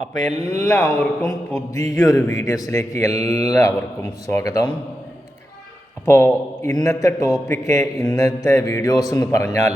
അപ്പോൾ എല്ലാവർക്കും പുതിയൊരു വീഡിയോസിലേക്ക് എല്ലാവർക്കും സ്വാഗതം. അപ്പോൾ ഇന്നത്തെ ടോപ്പിക്ക് ഇന്നത്തെ വീഡിയോസ് എന്ന് പറഞ്ഞാൽ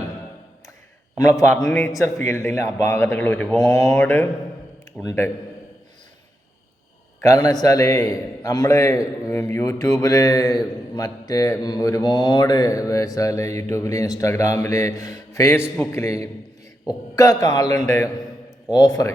നമ്മളെ ഫർണിച്ചർ ഫീൽഡിൽ അപാകതകൾ ഒരുപാട് ഉണ്ട്. കാരണം വെച്ചാൽ നമ്മൾ യൂട്യൂബിൽ മറ്റ് ഒരുപാട് വെച്ചാൽ യൂട്യൂബിൽ ഇൻസ്റ്റാഗ്രാമിൽ ഫേസ്ബുക്കിൽ ഒക്കെ കാണലുണ്ട് ഓഫർ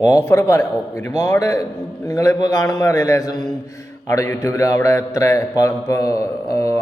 ഓഫർ പറ ഒരുപാട് നിങ്ങളിപ്പോൾ കാണുമ്പോൾ അറിയാം ലേശം അവിടെ യൂട്യൂബിൽ അവിടെ എത്ര ഇപ്പോൾ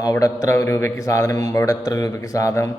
അവിടെ എത്ര രൂപയ്ക്ക് സാധനം അവിടെ എത്ര രൂപയ്ക്ക് സാധനം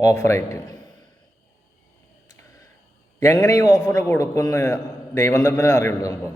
ഓഫറായിട്ട് എങ്ങനെ ഈ ഓഫർ കൊടുക്കുമെന്ന് ദൈവം തമ്മിലെ അറിയുള്ളൂ സംഭവം.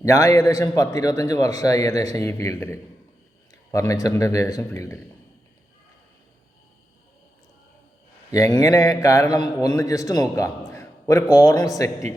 ഞാൻ ഏകദേശം പത്തിരുപത്തഞ്ച് വർഷമായി ഏകദേശം ഈ ഫീൽഡിൽ ഫർണിച്ചറിന്റെ ഏകദേശം ഫീൽഡിൽ എങ്ങനെ കാരണം ഒന്ന് ജസ്റ്റ് നോക്കാം. ഒരു കോർണർ സെറ്റ്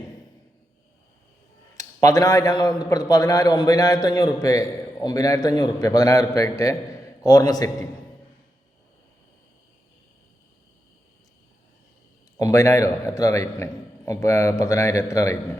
പതിനായിരം ഞങ്ങൾ ഇപ്പോഴത്തെ പതിനായിരം ഒമ്പതിനായിരത്തി അഞ്ഞൂറ് റുപ്യ ഒമ്പതിനായിരത്തി അഞ്ഞൂറ് റുപ്യ പതിനായിരം റുപ്യയിട്ട് കോർണർ സെറ്റ് ഒമ്പതിനായിരമോ എത്ര റേറ്റിന് പതിനായിരം എത്ര റേറ്റിന്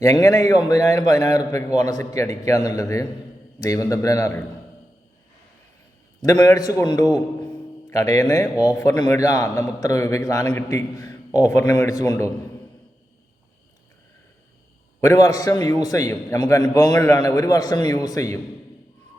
എങ്ങനെ ഈ ഒമ്പതിനായിരം പതിനായിരം റുപ്യക്ക് കോർണർ സെറ്റ് അടിക്കുക എന്നുള്ളത് ദൈവം തമ്പുരാൻ അറിയുള്ളൂ ഇത് മേടിച്ച് കൊണ്ടുപോകും. കടയിൽ നിന്ന് ഓഫറിന് മേടിച്ച് ആ നമുക്ക് ഇത്ര രൂപയ്ക്ക് സാധനം കിട്ടി. ഓഫറിന് മേടിച്ച് കൊണ്ടുപോകും ഒരു വർഷം യൂസ് ചെയ്യും. നമുക്ക് അനുഭവങ്ങളിലാണ് ഒരു വർഷം യൂസ് ചെയ്യും.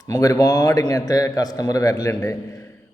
നമുക്ക് ഒരുപാട് ഇങ്ങനത്തെ കസ്റ്റമർ വരലുണ്ട്.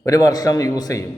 ഒരു വർഷം യൂസ് ചെയ്യും.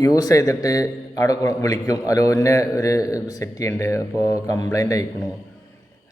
യൂസ് ചെയ്തിട്ട് അവിടെ വിളിക്കും. അല്ലോ എന്നെ ഒരു സെറ്റ് ചെയ്യുന്നുണ്ട് അപ്പോൾ കംപ്ലൈന്റ് അയക്കണു.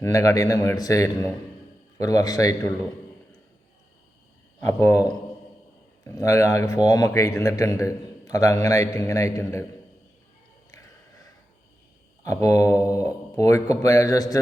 എന്നെ കടയിൽ നിന്ന് മേടിച്ചായിരുന്നു ഒരു വർഷമായിട്ടുള്ളൂ അപ്പോൾ ആകെ ഫോമൊക്കെ ഇരുന്നിട്ടുണ്ട്. അത് അങ്ങനെ ആയിട്ട് ഇങ്ങനെ ആയിട്ടുണ്ട് അപ്പോൾ പോയിക്കപ്പോൾ ജസ്റ്റ്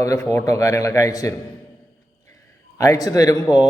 അവർ ഫോട്ടോ കാര്യങ്ങളൊക്കെ അയച്ചു തരും. അയച്ചു തരുമ്പോൾ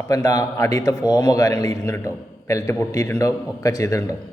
അപ്പോൾ എന്താ അടിയത്തെ ഫോമോ കാര്യങ്ങൾ ഇരുന്നിട്ടുണ്ടാവും. ബെൽറ്റ് പൊട്ടിയിട്ടുണ്ടാവും ഒക്കെ ചെയ്തിട്ടുണ്ടാവും.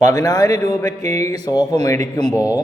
പതിനായിരം രൂപയ്ക്ക് സോഫ മേടിക്കുമ്പോൾ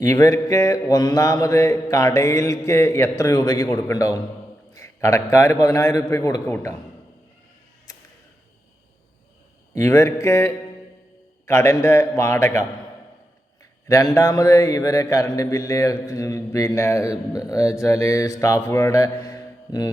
ഇവർക്ക് ഒന്നാമത് കടയിലേക്ക് എത്ര രൂപയ്ക്ക് കൊടുക്കുന്നുണ്ടാവും? കടക്കാർ പതിനായിരം രൂപ കൊടുക്ക കൂട്ടാം. ഇവർക്ക് കടന്റെ വാടക. രണ്ടാമത് ഇവരെ കറണ്ട് ബില്ല് പിന്നെ വെച്ചാൽ സ്റ്റാഫുകളുടെ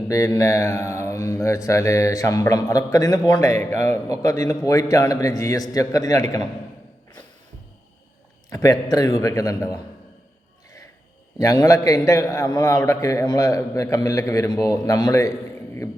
പിന്നെ വെച്ചാൽ ശമ്പളം അതൊക്കെ ഇതിന് പോകണ്ടേ ഒക്കെ ഇതിന് പോയിട്ടാണ് പിന്നെ ജി എസ് ടി ഒക്കെ ഇതിന് അടിക്കണം. അപ്പോൾ എത്ര രൂപയ്ക്ക് ഞങ്ങളൊക്കെ എന്റെ നമ്മൾ അവിടെ നമ്മളെ കമ്പനിയിലൊക്കെ വരുമ്പോൾ നമ്മൾ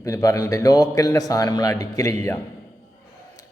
പിന്നെ പറയുന്നുണ്ട് ലോക്കലിന്റെ സാധനം നമ്മൾ അടിക്കലില്ല.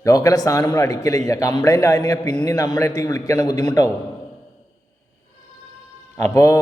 ലോക്കലെ സാധനം നമ്മൾ അടിക്കലില്ല. കംപ്ലൈന്റ് ആയിരുന്നെങ്കിൽ പിന്നെ നമ്മളെ എത്തി വിളിക്കണ ബുദ്ധിമുട്ടാവും. അപ്പോൾ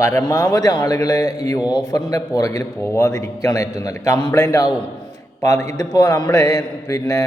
പരമാവധി ആളുകൾ ഈ ഓഫറിന്റെ പുറകിൽ പോവാതിരിക്കുകയാണ് ഏറ്റവും നല്ലത്. കംപ്ലൈന്റ് ആവും. അപ്പം ഇതിപ്പോൾ നമ്മൾ പിന്നെ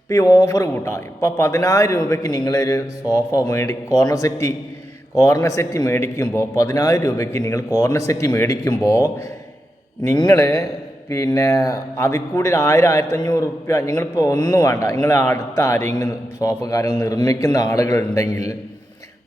ഇപ്പോൾ ഈ ഓഫർ കൂട്ടാം. ഇപ്പോൾ പതിനായിരം രൂപയ്ക്ക് നിങ്ങളൊരു സോഫ മേടി കോർണർ സെറ്റി കോർണർ സെറ്റ് മേടിക്കുമ്പോൾ പതിനായിരം രൂപയ്ക്ക് നിങ്ങൾ കോർണർ സെറ്റ് മേടിക്കുമ്പോൾ നിങ്ങൾ പിന്നെ അതിൽ കൂടി ആയിരം ആയിരത്തഞ്ഞൂറ് റുപ്യ നിങ്ങളിപ്പോൾ ഒന്നും വേണ്ട. നിങ്ങൾ അടുത്ത ആരെങ്കിലും സോഫക്കാരൻ നിർമ്മിക്കുന്ന ആളുകളുണ്ടെങ്കിൽ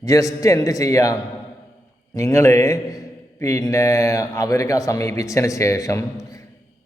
ജസ്റ്റ് എന്ത് ചെയ്യാം? നിങ്ങൾ പിന്നെ അവർക്ക് സമീപിച്ചതിന് ശേഷം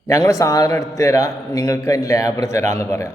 ഞങ്ങൾ സാധനം എടുത്ത് തരാം നിങ്ങൾക്ക് അതിന് ലേബർ തരാമെന്ന് പറയാം.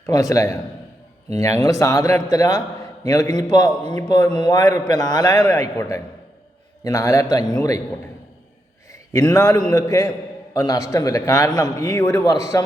ഇപ്പോൾ മനസ്സിലായ? ഞങ്ങൾ സാധനം എടുത്തരാം നിങ്ങൾക്ക് ഇനിയിപ്പോൾ ഇനിയിപ്പോൾ മൂവായിരം റുപ്യ നാലായിരം ആയിക്കോട്ടെ. ഇനി നാലായിരത്തി അഞ്ഞൂറ് ആയിക്കോട്ടെ. എന്നാലും നിങ്ങൾക്ക് നഷ്ടം വരില്ല. കാരണം ഈ ഒരു വർഷം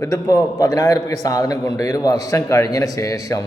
ഇതിപ്പോൾ പതിനായിരം റുപ്യക്ക് സാധനം കൊണ്ട് ഒരു വർഷം കഴിഞ്ഞതിന് ശേഷം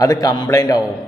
അത് കംപ്ലൈന്റ് ആവും.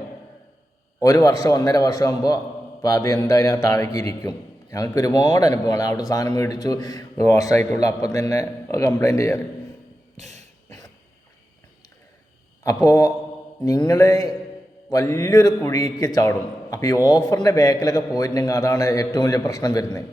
ഒരു വർഷം ഒന്നര വർഷം ആകുമ്പോൾ അപ്പോൾ അത് എന്തായാലും താഴേക്ക് ഇരിക്കും. ഞങ്ങൾക്ക് ഒരുപാട് അനുഭവമാണ് അവിടെ സാധനം മേടിച്ചു ഒരു വർഷമായിട്ടുള്ളൂ. അപ്പം തന്നെ കംപ്ലൈന്റ് ചെയ്യാറ്. അപ്പോൾ നിങ്ങൾ വലിയൊരു കുഴിക്ക് ചാടും. അപ്പോൾ ഈ ഓഫറിന്റെ ബാക്കിലൊക്കെ പോയിട്ടുണ്ടെങ്കിൽ അതാണ് ഏറ്റവും വലിയ പ്രശ്നം വരുന്നത്.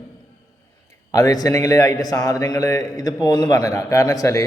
അത് വെച്ചിട്ടുണ്ടെങ്കിൽ അതിന്റെ സാധനങ്ങൾ ഇതിപ്പോൾ ഒന്നും പറഞ്ഞുതരാം. കാരണം വെച്ചാൽ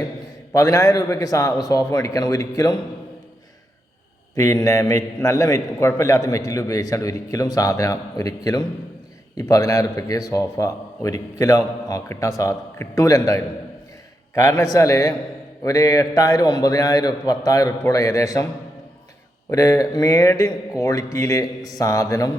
പതിനായിരം രൂപയ്ക്ക് സാ സോഫ മേടിക്കണം ഒരിക്കലും. പിന്നെ മെ നല്ല മെ കുഴപ്പമില്ലാത്ത മെറ്റീരിയൽ ഉപയോഗിച്ചാൽ ഒരിക്കലും സാധനം ഒരിക്കലും ഈ പതിനായിരം രൂപയ്ക്ക് സോഫ ഒരിക്കലും കിട്ടാൻ സാ കിട്ടൂല എന്തായാലും. കാരണം വെച്ചാൽ ഒരു എട്ടായിരം ഒമ്പതിനായിരം പത്തായിരം റുപ്യോളം ഏകദേശം ഒരു മേഡ് ഇൻ ക്വാളിറ്റിയിൽ സാധനം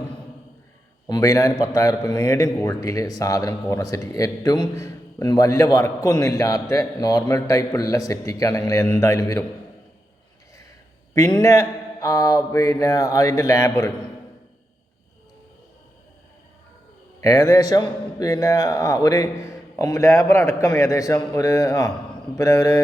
ഒമ്പതിനായിരം പത്തായിരം റുപ്യ മേഡ് ഇൻ ക്വാളിറ്റിയിൽ സാധനം കോർണർ സെറ്റി ഏറ്റവും വലിയ വർക്കൊന്നും ഇല്ലാത്ത നോർമൽ ടൈപ്പുള്ള സെറ്റിക്കാണ് നിങ്ങൾ എന്തായാലും വരും. പിന്നെ പിന്നെ അതിന്റെ ലേബർ ഏകദേശം പിന്നെ ആ ഒരു ലേബർ അടക്കം ഏകദേശം ഒരു ആ പിന്നെ ഒരു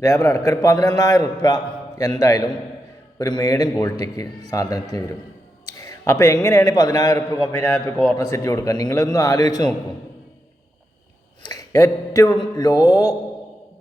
ലേബർ അടക്കം ഒരു പതിനൊന്നായിരം റുപ്യ എന്തായാലും ഒരു മീഡിയം ക്വാളിറ്റിക്ക് സാധനത്തിന് വരും. അപ്പോൾ എങ്ങനെയാണ് പതിനായിരം റുപ്യ പതിനായിരം റുപ്യ കോർണർ സെറ്റ് കൊടുക്കുക? നിങ്ങളൊന്ന് ആലോചിച്ച് നോക്കൂ. ഏറ്റവും ലോ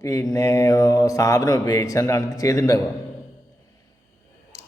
പിന്നെ സാധനം ഉപയോഗിച്ചാണ് ഇത് ചെയ്തിട്ടുണ്ടാവുക.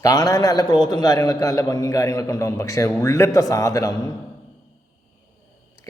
കാണാൻ നല്ല ക്ലോത്തും കാര്യങ്ങളൊക്കെ നല്ല ഭംഗിയും കാര്യങ്ങളൊക്കെ ഉണ്ടാവും. പക്ഷേ ഉള്ളിലത്തെ സാധനം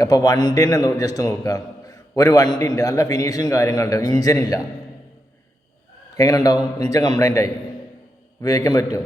അപ്പോൾ വണ്ടിനെ ജസ്റ്റ് നോക്കുക. ഒരു വണ്ടിന്റെ നല്ല ഫിനിഷിങ് കാര്യങ്ങളുണ്ട് ഇഞ്ചനില്ല. എങ്ങനെ ഉണ്ടാവും? ഇഞ്ചൻ കംപ്ലൈന്റ് ആയി. ഉപയോഗിക്കാൻ പറ്റും.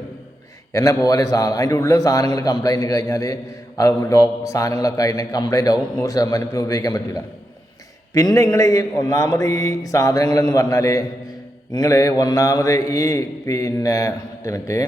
എന്നെ പോലെ സാ അതിന്റെ ഉള്ളിൽ സാധനങ്ങൾ കംപ്ലൈന്റ് കഴിഞ്ഞാൽ അത് ലോ സാധനങ്ങളൊക്കെ അതിന് കംപ്ലൈന്റ് ആവും നൂറ് ശതമാനം പിന്നെ ഉപയോഗിക്കാൻ പറ്റില്ല. പിന്നെ നിങ്ങൾ ഈ ഒന്നാമത് ഈ സാധനങ്ങളെന്ന് പറഞ്ഞാൽ നിങ്ങൾ ഒന്നാമത് ഈ പിന്നെ മറ്റ്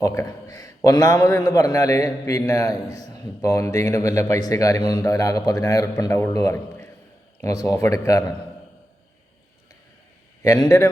ഓക്കെ. ഒന്നാമത് എന്ന് പറഞ്ഞാൽ പിന്നെ ഇപ്പോൾ എന്തെങ്കിലും വല്ല പൈസ കാര്യങ്ങളുണ്ടാവില്ല ആകെ പതിനായിരം ഉറുപ്പ്യ ഉണ്ടാവുള്ളൂ പറയും. നമ്മൾ സോഫ എടുക്കാറാണ്. എന്റെ ഒരു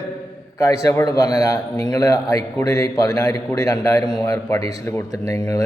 കാഴ്ചപ്പാട് പറഞ്ഞാൽ നിങ്ങൾ അയക്കൂടി പതിനായിരം കൂടി രണ്ടായിരം മൂവായിരം അഡീഷണൽ കൊടുത്തിട്ട് നിങ്ങൾ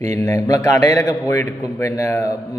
പിന്നെ നമ്മളെ കടയിലൊക്കെ പോയി എടുക്കും പിന്നെ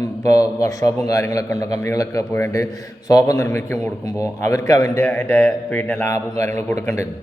ഇപ്പോൾ വർക്ക്ഷോപ്പും കാര്യങ്ങളൊക്കെ ഉണ്ടോ? കമ്പനികളൊക്കെ പോയിട്ട് സോഫ നിർമ്മിക്കും കൊടുക്കുമ്പോൾ അവർക്ക് അവന്റെ അതിന്റെ പിന്നെ ലാഭവും കാര്യങ്ങളും കൊടുക്കേണ്ടി വരും.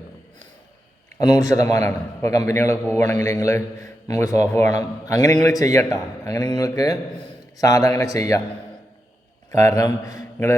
അത് നൂറ് ശതമാനമാണ് ഇപ്പോൾ കമ്പനികളൊക്കെ പോവുകയാണെങ്കിൽ നിങ്ങൾ നമുക്ക് സോഫ വേണം. അങ്ങനെ നിങ്ങൾ ചെയ്യട്ടാ. അങ്ങനെ നിങ്ങൾക്ക് സാധാ അങ്ങനെ ചെയ്യാം. കാരണം നിങ്ങൾ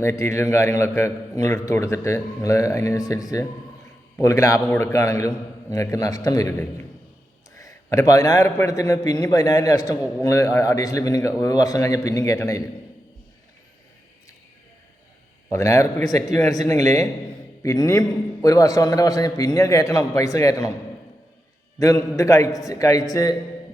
മെറ്റീരിയലും കാര്യങ്ങളൊക്കെ നിങ്ങൾ എടുത്തു കൊടുത്തിട്ട് നിങ്ങൾ അതിനനുസരിച്ച് ഓൾക്ക് ലാഭം കൊടുക്കുകയാണെങ്കിലും നിങ്ങൾക്ക് നഷ്ടം വരില്ലായിരിക്കും മറ്റേ പതിനായിരം ഉറുപ്പ്യ എടുത്തിട്ട് പിന്നെ പതിനായിരം നഷ്ടം നിങ്ങൾ അഡീഷണൽ പിന്നെ ഒരു വർഷം കഴിഞ്ഞാൽ പിന്നെയും കയറ്റണേ ഇല്ല പതിനായിരം ഉറുപ്പ്യക്ക് സെറ്റ് മേടിച്ചിട്ടുണ്ടെങ്കിൽ പിന്നെയും ഒരു വർഷം ഒന്നര വർഷം കഴിഞ്ഞാൽ പിന്നെയും കയറ്റണം പൈസ കയറ്റണം ഇത് ഇത് കഴിച്ച് കഴിച്ച്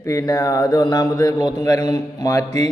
പിന്നെ അത് ഒന്നാമത് ക്ലോത്തും കാര്യങ്ങളും മാറ്റി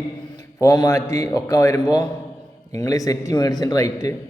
ഫോം മാറ്റി ഒക്കെ വരുമ്പോൾ നിങ്ങൾ ഈ സെറ്റ് മേടിച്ചതിന്റെ റേറ്റ്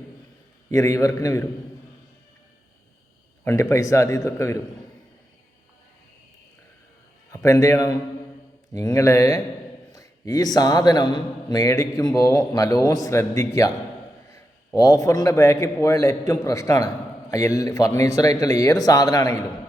ഈ റീവർക്കിന് വരും. വണ്ടി പൈസ അത് ഇതൊക്കെ വരും. അപ്പോൾ എന്ത് ചെയ്യണം? നിങ്ങൾ ഈ സാധനം മേടിക്കുമ്പോൾ നല്ലോണം ശ്രദ്ധിക്കുക. ഓഫറിന്റെ ബാക്കിൽ പോയാൽ ഏറ്റവും പ്രശ്നമാണ്. എൽ ഫർണിച്ചറായിട്ടുള്ള ഏത് സാധനമാണെങ്കിലും.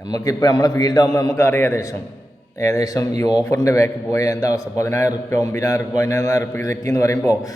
നമുക്കിപ്പോൾ നമ്മളെ ഫീൽഡ് ആകുമ്പോൾ നമുക്കറിയാം ഏകദേശം. ഏകദേശം ഈ ഓഫറിന്റെ ബാക്കിൽ പോയ എന്താ അവസ്ഥ? പതിനായിരം റുപ്യ ഒമ്പതിനായിരം റുപ്യ പതിനായിരം റുപ്യ തെറ്റി എന്ന് പറയുമ്പോൾ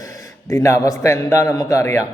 ഇതിന്റെ അവസ്ഥ എന്താ നമുക്കറിയാം.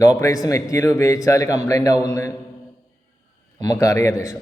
ലോ പ്രൈസ് മെറ്റീരിയൽ ഉപയോഗിച്ചാൽ കംപ്ലൈന്റ് ആവുമെന്ന് നമുക്കറിയാം ഏകദേശം.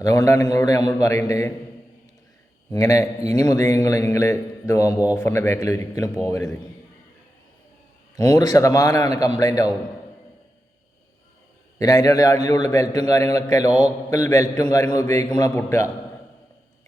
അതുകൊണ്ടാണ് നിങ്ങളോട് നമ്മൾ പറയേണ്ടത് ഇങ്ങനെ ഇനി മുതൽ നിങ്ങൾ നിങ്ങൾ ഇത് പോകുമ്പോൾ ഓഫറിന്റെ ബാക്കിൽ ഒരിക്കലും പോകരുത്. നൂറ് ശതമാനമാണ് കംപ്ലൈന്റ് ആവും പിന്നെ അതിന്റെ അടിയിലുള്ള ബെൽറ്റും കാര്യങ്ങളൊക്കെ ലോക്കൽ ബെൽറ്റും കാര്യങ്ങളും ഉപയോഗിക്കുമ്പോഴാണ് പൊട്ടുക.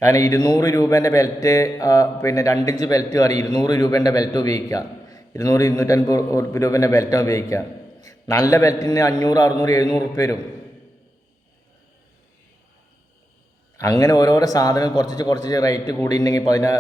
കാരണം ഇരുന്നൂറ് രൂപേന്റെ ബെൽറ്റ് പിന്നെ രണ്ടിഞ്ച് ബെൽറ്റ് കയറി ഇരുന്നൂറ് രൂപേന്റെ ബെൽറ്റ് ഉപയോഗിക്കുക. ഇരുന്നൂറ് ഇരുന്നൂറ്റൻപത് രൂപേന്റെ ബെൽറ്റാണ് ഉപയോഗിക്കുക. നല്ല ബെൽറ്റിന് അഞ്ഞൂറ് അറുന്നൂറ് എഴുന്നൂറ് റുപ്യ വരും. അങ്ങനെ ഓരോരോ സാധനം കുറച്ച് കുറച്ച് റേറ്റ് കൂടിയിട്ടുണ്ടെങ്കിൽ അപ്പോൾ അതിന്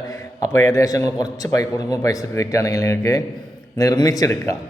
അപ്പോൾ ഏകദേശം നിങ്ങൾ കുറച്ച് പൈ കുറച്ച് പൈസ കിട്ടുകയാണെങ്കിൽ നിങ്ങൾക്ക് നിർമ്മിച്ചെടുക്കാം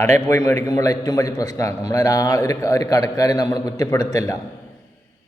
കടയിൽ പോയി മേടിക്കുമ്പോൾ ഏറ്റവും വലിയ പ്രശ്നമാണ്. നമ്മളൊരാൾ ഒരു ഒരു കടക്കാരെ നമ്മൾ കുറ്റപ്പെടുത്തില്ല.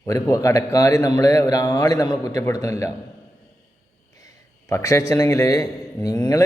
ഒരു കടക്കാർ നമ്മൾ ഒരാളെ നമ്മൾ കുറ്റപ്പെടുത്തുന്നില്ല. പക്ഷേ വെച്ചിട്ടുണ്ടെങ്കിൽ നിങ്ങൾ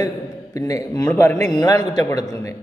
പിന്നെ നമ്മൾ പറയുന്നത് നിങ്ങളാണ് കുറ്റപ്പെടുത്തുന്നത്.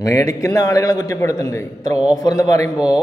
മേടിക്കുന്ന ആളുകളെ കുറ്റപ്പെടുത്തുന്നുണ്ട്. ഇത്ര ഓഫർ എന്ന് പറയുമ്പോൾ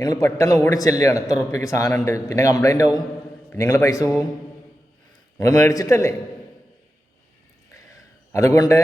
നിങ്ങൾ പെട്ടെന്ന് ഓടിച്ചെല്ലുകയാണ് ഇത്ര റുപ്യക്ക് സാധനം ഉണ്ട് പിന്നെ കംപ്ലൈന്റ് ആവും. പിന്നെ നിങ്ങൾ പൈസ പോവും. നിങ്ങൾ മേടിച്ചിട്ടല്ലേ? അതുകൊണ്ട്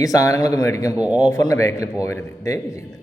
ഈ സാധനങ്ങളൊക്കെ മേടിക്കുമ്പോൾ ഓഫറിന്റെ ബാക്കിൽ പോകരുത്. ദയവ് ചെയ്ത്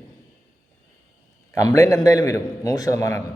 കംപ്ലയിന്റ് എന്തായാലും വരും. നൂറ് ശതമാനമാണ്.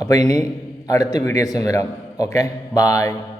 അപ്പോൾ ഇനി അടുത്ത വീഡിയോസും വരാം. ഓക്കെ? ബായ്